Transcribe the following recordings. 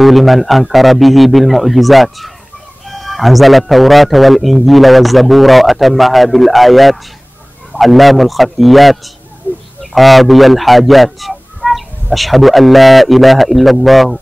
لمن أنكر به بالمعجزات أنزل التوراة والإنجيل والزبور وأتمها بالآيات علام الخفيات قاضي الحاجات. أشهد أن لا إله إلا الله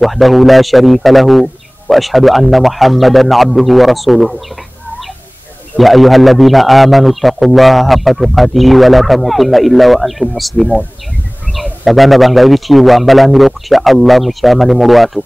وحده لا شريك له وأشهد أن محمدا عبده ورسوله. يا أيها الذين آمنوا اتقوا الله حق تقاته ولا تموتن إلا وأنتم مسلمون baganda bange ebitiibwa mbalanira okutya allah mu kyama ne mu lwatu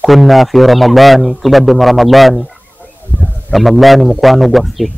kunna fi ramadaani tubadde mu ramadaani ramadaani mukwano gwaffe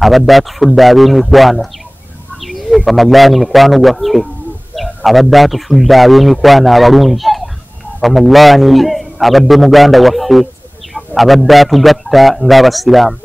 abadde atufudde ab'emikwano ramadaani mukwano gwaffe abadde atufudde ab'emikwano abalungi ramadaani abadde muganda waffe abadde atugatta ng'abasiraamu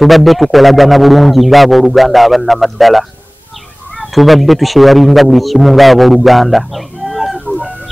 Tubadde tukolagana bulungi ng'abooluganda abannamaddala. Tubadde tusheyaringa buli kimu ng'abooluganda.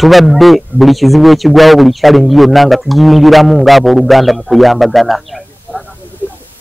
Tubadde buli kizibu ekigwawo buli kyalengi yonna nga tugiyingiramu ng'abooluganda mu kuyambagana.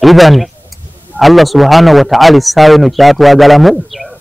Ithan allah subhanahu wataala essaawa eno kyatwagalamu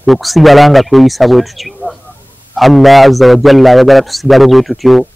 kwekusigala nga tweyisa bwe tutyo. Allah azza wajalla ayagala tusigale bwe tutyo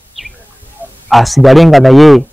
asigale nga naye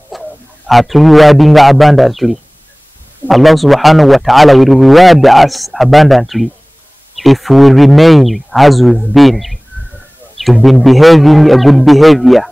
aturewadinga abundantly allah subhanahu wataala will reward us abundantly if we remain as we've been. We've been behaving a good behavior.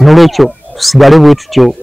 Nolwekyo tusigale bwe tutyo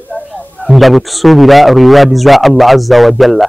nga bwe tusuubira reward za allah azza wajalla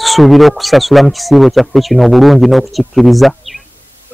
tusuubira okusasula mu kisiibo kyaffe kino obulungi n'okukikkiriza.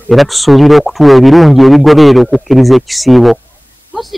Era tusuubira okutuwa ebirungi ebigoberera okukkiriza ekisiibo.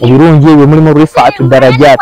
Ebirungi ebyo mulimu rifaatu darajat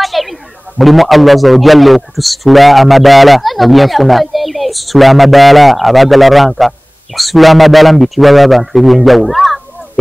mulimu allah azza wajalla okutusitula amadaala mu byenfuna tusitula amadaala abaagala ranka okusitula amadaala mu bitibwa by'abantu ebyenjawulo.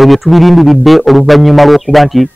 Ebyo tubirindiridde oluvannyuma lw'okuba nti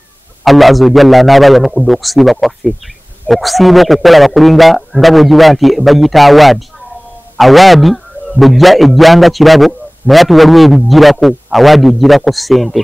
allah azza wajalla anaaba yanukudde okusiiba kwaffe. Okusiiba okukola bakulinga nga bwegiba nti bagiyita awaadi. Awaadi bwejja ejjanga kirabo naye ate waliwo ebijjirako awaadi ejjirako ssente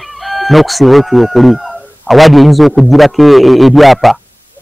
n'okusiiba bwekuli okuli awaadi eyinza okugirako ebyapa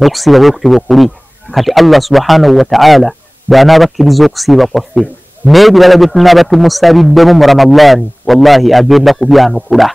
n'okusiiba bwekuti bwekuli kati allah subhanahu wataala bw'anaaba akkiriza okusiiba kwaffe n'ebirala bye tunaaba tumusabiddemu mu ramadaani wallahi agenda kubyanukula.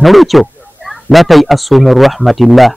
Nolwekyo la tayasu min rahmatillah.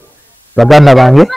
Baganda bange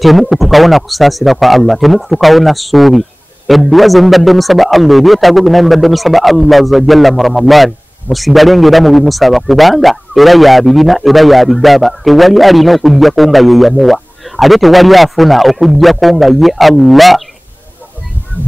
temukutukawo na kusaasira kwa allah temukutukawo na ssuubi. Edduwa ze mubadde musaba allah ebyetaago byonna mubadde musaba allah azajalla mu ramadaani musigale ngaera mubimusaba kubanga era yabirina era yabigaba. Tewali alina okugjako nga ye yamuwa. Ate tewali afuna okugjako nga ye allah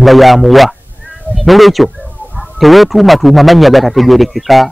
nga yamuwa. Nolwekyo tewetuumatuuma mannya gatategerekeka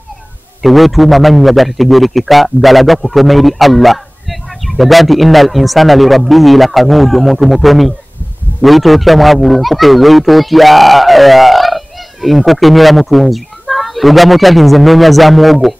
tewetuuma mannya gatategerekeka galaga kutoma eri allah. Yaga nti ina al insana lirabbihi lakanuud. Omuntu mutomi weyita otya mwavulu nkupe weyita otya uh, nkoko emira mutunzi ogamba otya nti nze noonya za muwogo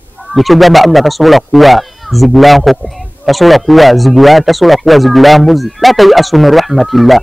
ekyogamba allah tasobola kuwa zigula nkoko tasobola kuwa zigula tasobola kuwa zigula mbuzi la tayasu min rahmatillah.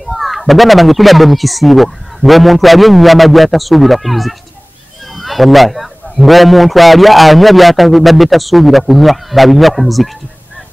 Baganda bange tubadde mu kisiibo ng'omuntu alya ennyama gyatasuubira ku muzikiti. Wallahi ng'omuntu alya anywa byatabadde tasuubira kunywa ng'abinywa ku muzikiti.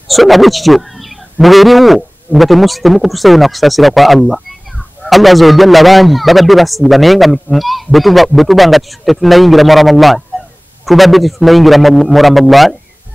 So nabwe kityo mubeerewo nga temukutuseewo nakusasira kwa allah allah aza wajalla bangi babadde basiiba naye nga bwe tuba nga tetunayingira mu ramadan tubadde tetunayingira mu ramadan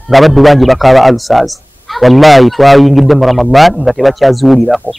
nga baddu bangi bakaaba alsas wallahi twayingidde mu ramadan nga tebakyaziwulirako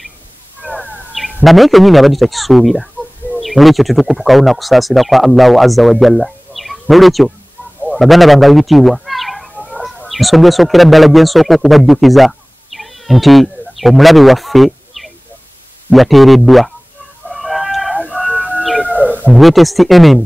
nga naye kenyini abadde takisuubira. Nolwekyo tetukutukawo nakusaasira kwa allahu azza wajalla nolwekyo baganda bange bibitiibwa ensonga esookera ddala gyensooka okubajjukiza nti omulabe waffe yateereddwa greatest enemy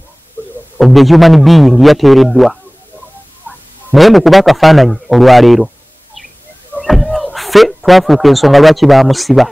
of the human being yateereddwa. Naye mukuba akafaananyi olwaleero ffe twafuuka ensonga lwaki bamusiba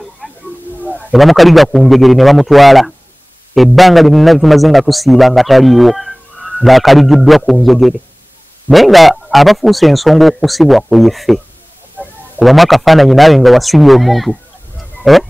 ne bamukaliga ku njegere ne bamutwala. Ebbanga lyonna litumaze nga tusiiba nga taliiwo ng'akaligiddwa ku njegere. Naye nga abafuuse ensonga okusibwa ku yeffe kubamu akafaananyi naawe nga wasibye omuntu eh?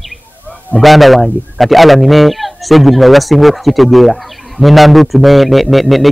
muganda wange kati alani ne segiri nawe basinga okukitegeera. Ne nandutu ne, ne, ne, ne, ne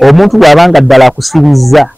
omuntu bw'abanga ddala akusibizza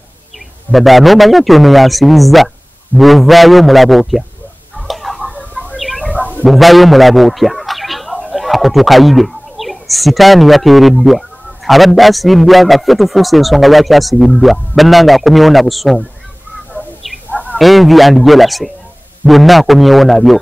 ddala n'omanya nti ono yansibizza bw'ovaayo omulaba otya? Bw'ovaayo omulaba otya? Ako tukayige sitaani yateereddwa. Abadde asibiddwa nga ffe tufuuse ensonga lwaki asibiddwa bannanga akomyewo na busungu. Envy and jealousy byonna akomyewo nabyo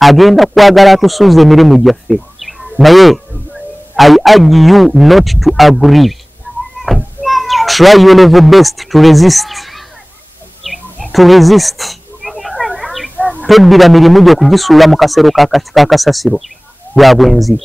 agenda kwagala atusuuza emirimu gyaffe. Naye i urge you not to agree. Try your level best to resist. To resist. Toddira mirimu gye kugisuula mu kasero kakasasiro bwa bwenzi.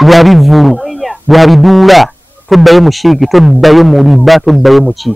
Bwa bivulu bwa biduula. Toddayo mu shiiki toddayo mu liba toddayo mu ki?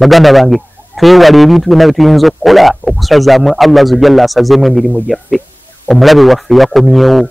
Baganda bange twewala ebintu byonna byetuyinza okukola okusazaamu allah azajalla asazeemu emirimu gyaffe omulabe waffe yakomyewo.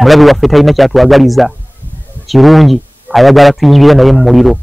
Omulabe waffe talina kyatwagaliza kirungi ayagala tuyingire naye mu muliro.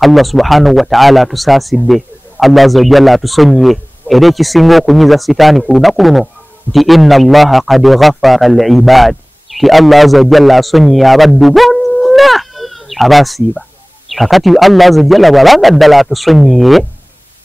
Allah subhanahu wataala atusaasidde allah azawajalla atusonyiye. Era ekisinga okunyiza sitaani ku lunaku luno nti inna allaha kad ghafara libaadi ti allah azawajalla asonyiye abaddu bonna abasiiba kakati allah azawajalla bwabanga ddala atusonyiye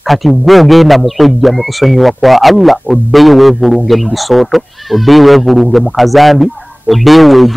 kati gwe ogenda mu kwejja mu kusonyiwa kwa allah oddeyo weevulunge mu bisooto oddeyo weevulunge mu kazambi oddeyo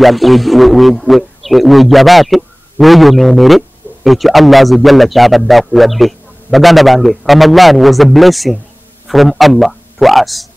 weejabaate weeyonoonere. Ekyo allah azajalla kyabadde akuwadde. Baganda bange ramadan was a blessing from allah to us.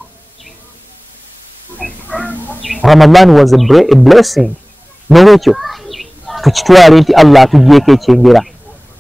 Ramadan was a blessing. Nolwekyo tukitwale nti allah atugyeko ekyengera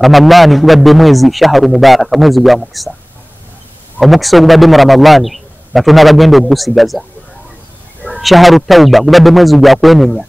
ramadani gubadde mwezi shaharu mubaraka mwezi gwa mukisa. Omukisa ogubadde mu ramadani batona bagenda ogusigaza shaharu tauba gubadde mwezi gwa kwenenya.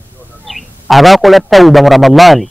Abakola tauba mu ramadani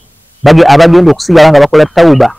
abagenda okusigala nga bakola tauba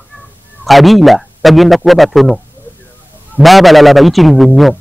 kalila bagenda kuba batono. N'abalala bayitirivu nnyo.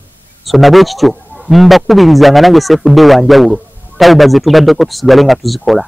So nabwe kityo mbakubiriza nga nange seefudde wanjawulo tauba zetubaddeko tusigale nga tuzikola.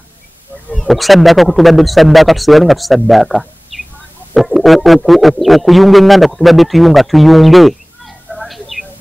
Okusaddaaka kutubadde tusaddaaka tusigale nga tusaddaaka okuyunga eŋŋanda kutubadde tuyunga tuyunge.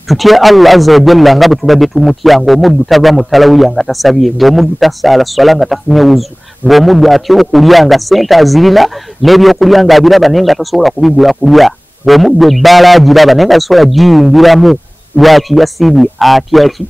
Tutye allah azza wajalla nga bwe tubadde tumutya ngaomuddu tava mu talawuya nga tasabye ngaomuddu tasaala swala nga tafunye wuzu ngaomuddu atya okulya nga sente azirina n'ebyokulya nga abiraba naye nga tasobola kubigula kulya ngaomuddu ebbaala agiraba naye nga tasobola giyingiramu lwaki yasiibye atyaki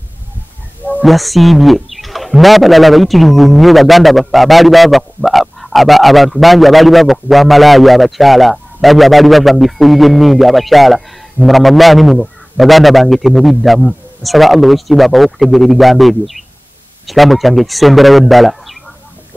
yasiibye. N'abalala bayitirivu nnyo baganda baffe abaali abantu bangi abaali bava ku bwamalaaya abakyala bangi abaali bava mu bifuuyi by'ennindi abakyala. Mu ramadaani muno baganda bange temubiddamu. Nsaba allah owekitiibwa abawe okutegeera ebigambo ebyo. Kigambo kyange ekisemberayo ddala.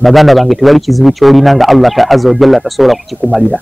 Baganda bange tewali kizibu kyolina nga allah azza wajalla tasobola kukikumalira.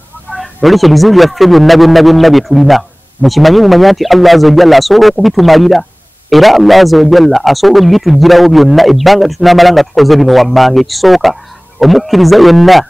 Nolwekyo ebizibu byaffe byonna byonna byonna bye tulina. Mukimanyi mumanya nti allah azza wajalla asobola okubitumalira. Era allah azza wajalla asobola okubitugirawo byonna ebbanga tetunamala nga tukoze bino wammanga. Ekisooka omukkiriza yenna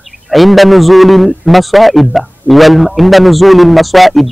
inda nuzuli masaiba inda nuzuli lmasaib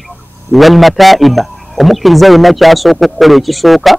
walmataiba omukkiriza yenna kyasooka okukola ekisooka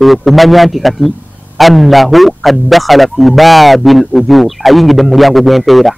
okumanya nti kati annahu kad dakhala fi baabi l ujur ayingidde mu mulyango gw'empeera.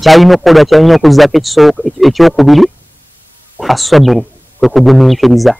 Kyalina okukolera kyalina okuzzako ekyokubiri asaburu kwekugumiikiriza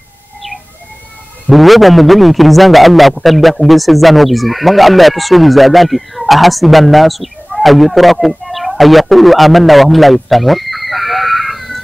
buli lwoba omugumiikiriza nga allah akutadde akugezesezza n'obuzibu. Kubanga allah yatusuubiza aga nti ahasiba nnaasu anyuturaku anyaqulu amanna wahum la yuftanun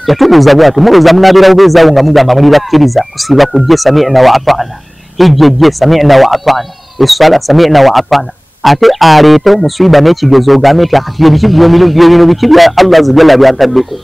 yatubuuza bwati mulowooza munaabira bubeezaawo nga mugamba muli bakkiriza kusiiba kujje samina wa atana. Hijja ejje samina wa atana. Eswala samina wa atana. Ate aleete omusiiba n'ekigezo ogambe nti akati byebino biki bya allah azajalla byantaddeko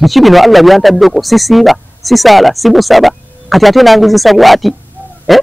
biki bino allah byantaddeko? Sisiiba sisaala simusaba kati ate nangizisa bwati eh?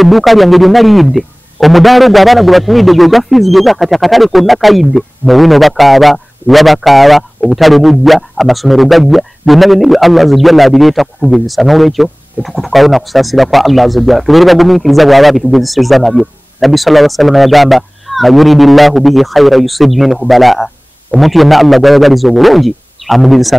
edduuka lyange lyonna liyidde. Omudaala ogwo abaana gwe batunidde gwe gwa fiizi gwe kati akatale konna kayidde. Muwino bakaaba wabakaaba obutale bujja amasomero gajja byonna byonna ebyo allah azajalla abireeta kutugezesa. N'olwekyo tetukutukawo nakusaasira kwa allah azajalla tubeere bagumiikiriza bwaba bitugezesezza nabyo. Nabbi sala lla salama yagamba ma yuridi llahu bihi khaira yusib minhu balaa. Omuntu yenna allah gwayagaliza obulungi amugezesa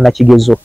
nakigezo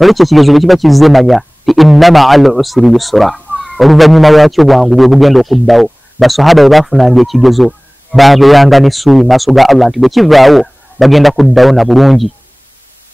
nolwekyo ekigezo bwe kiba kizze manya ti inna maa l usri yusra. Oluvannyuma lwakyo bwangu bwe bugenda okuddawo? Basahaba bwe bafunanga ekigezo babeeranga n'essuubi maaso ga allah nti bwe kivaawo bagenda kuddawo na bulungi.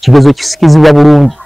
Kigezo kisikizibwa bulungi.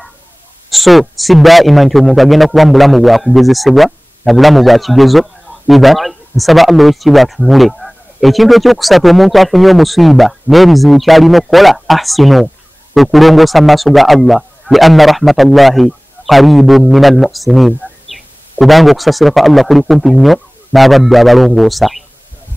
So si daima nti omuntu agenda kuba mu bulamu bwakugezesebwa na bulamu bwa kigezo ithan nsaba allah wekitiibwa atunule. Ekintu ekyokusatu omuntu afunye omusiiba n'ebizibu kyalina okukola ahsinu kwe kulongoosa mu maaso ga allah. Lianna rahmata llahi qaribu min almusinin kubanga okusasira kwa allah kuli kumpi nnyo n'abaddu abalongoosa.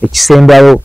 Ekisembayo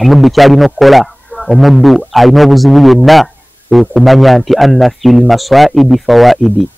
omuddu kyalina okukola omuddu alina obuzibu yenna okumanya nti anna fi lmasaibi fawaidi.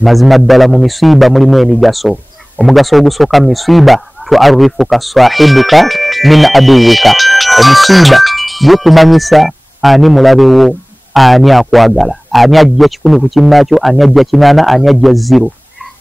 Mazima ddala mu misiiba mulimu emigaso. Omugaso ogusooka mu misiiba tuarifuka sahibuka min aduwika omusiiba gukumanyisa ani mulabewo ani akwagala ani ajja kikumi ku kinnakyo ani ajja kinaana ani ajja ziro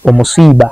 omusiiba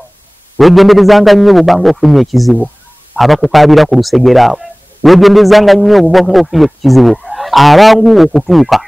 wegenderezanga nnyo bwobanga ofunye ekizibu abakukaabira ku lusegera awo. Wegenderezanga nnyo bwobanga ofunye ekizibu abangu okutuuka.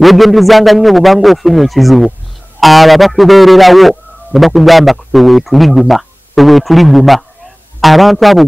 Wegenderezanga nnyo bwobanga ofunye ekizibu abo bakubeererawo ne bakugamba feweetuliguma feweetuliguma abantu abo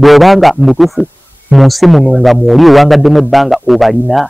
bwobanga mutufu mu nsi muno nga mwoli owangaddemu ebbanga obalina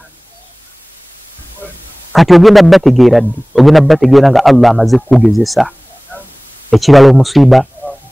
kati ogenda bategeera ddi? Ogenda bategeera nga allah amaze kukugezesa ekirala omusiiba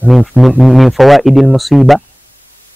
min fawaidi lmusiiba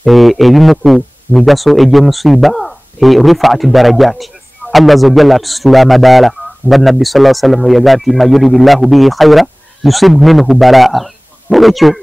e, ebimu ku migaso egyomusiiba e, rifaati darajati allah aza ojalla atusitula amadaala nga nabbi sa sallam yaga nti mayuridi llahu bihi khaira yusibu minhu baraa nolwekyo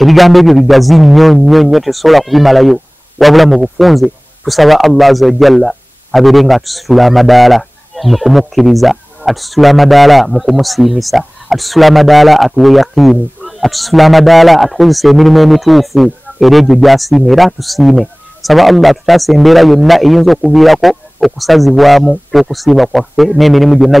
ebigambo ebyo bigazi nnyo nnyo nnyo tesobola kubimalayo. Wabula mu bufunze tusaba allah aza ojalla abeere nga atusitula amadaala mu kumukkiriza atusitula amadaala mu kumusiimisa atusitula amadaala atuwe yaqiini atusitula amadaala atukozesa emirimu emituufu era egyo gyasiime era atusiime. Saba allah atutaasa embeera yonna eyinza okuviirako okusazibwamu kwokusiiba kwaffe n'emirimu gyonna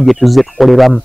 gye tuzze tukoleramu.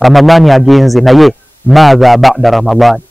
Ramadaani agenze naye maatha bada ramadaani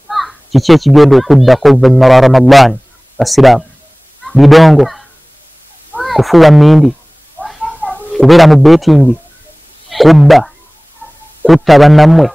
kiki ekigenda okuddako oluvannyuma lwa ramadaani basiraamu. Bidongo. Kufuuwa mindi kubeera mu betingi kubba kutta bannammwe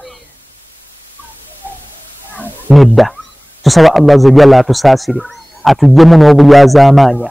nedda. Tusaba allah azajalla atusaasire atuggyemu n'obulyazamaanya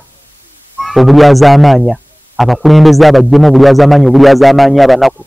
obulyazamaanya abakulembeze abajjemu obulyazamaanya obulyazamaanya abanaku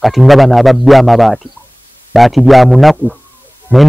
kati nga bano ababbi amabaati. Baati bya munaku naye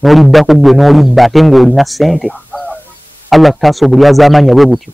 n'oliddaku gwe n'olibba ate ng'olina ssente. Allah tutaasa obulyazamaanya bwe butyo.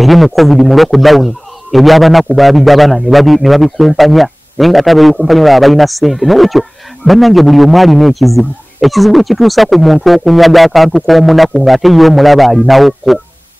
Eri mu covid mu lockdown ebyabanaku babigabana ne babikumpanya naye nga ate ababikumpanya baba balina ssente. Nolwekyo bannange buli omu alina ekizibu. Ekizibu ekituusa ku muntu okunyaga akantu k'omunaku ng'ate ye omulaba alinawokko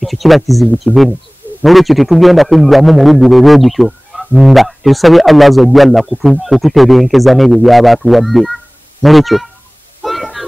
ekyo kiba kizibu kinene nolwekyo tetugenda kuggwamu mu lugube bwe gutyo nga tetusabye allah aza ojalla kututebenkeza n'ebyo byaba atuwadde nolwekyo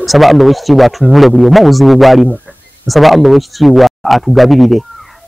nsaba allah owekitiibwa atunule buli omu obuzibu bwalimu. Nsaba allah owekitiibwa atugabirire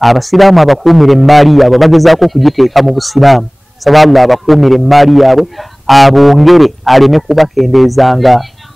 abasiraamu abakuumire emaali yaabwe bagezaako okugiteeka mu busiraamu. Nsaba allah abakuumire emaali yaabwe abongere aleme kubakendeezanga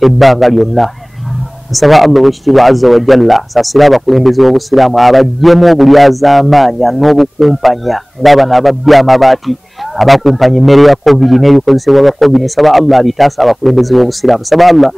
ebbanga lyonna. Nsaba allah owekitiibwa azza wajalla saasire abakulembeze b'obusiraamu abajjemu obulyazamaanya n'obukumpanya nga bano ababbi amabaati abakumpanya emmere ya covid n'ebikozesebwa bya covid. Nsaba allah abitaasa abakulembeze b'obusiraamu. Nsaba allah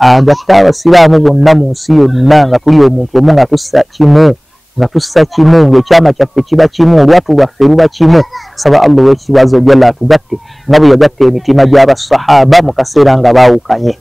agatte abasiraamu bonna mu nsi yonna nga tuli omuntu omu nga tussa kimu nga tussa kimu ngaekyama kyaffe kiba kimu olwatu lwaffe luba kimu. Nsaba allah owekitiibwa azza wajalla atugatte nga bwe yagatta emitima gy'abasahaba mu kaseera nga baawukanye.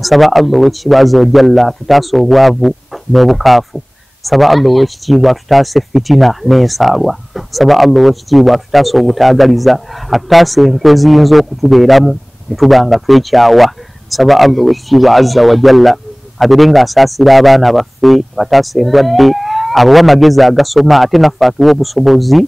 Nsaba allah owekitiibwa azza wajalla atutaase obwavu n'obukaafu. Nsaba allah owekitiibwa atutaase fitina n'ensaalwa nsaba allah owekitiibwa atutaase obutaagaliza atutaase enkwe eziyinza okutubeeramu ne tuba nga twekyawa. Nsaba allah owekitiibwa azza wajalla abeere ng'asaasira abaana baffe abataasa endwadde abawa amagezi agasoma ate naffe atuwa obusobozi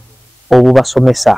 obubasomesa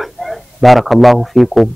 barakallahu fiikum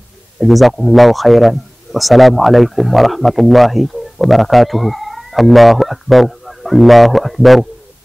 jazakum llahu khairan wasalaamu alaikum warahmatullahi وبركاته الله أكبر الله أكبر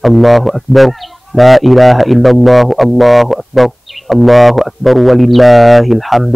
الله أكبر لا إله إلا الله الله أكبر الله أكبر ولله الحمد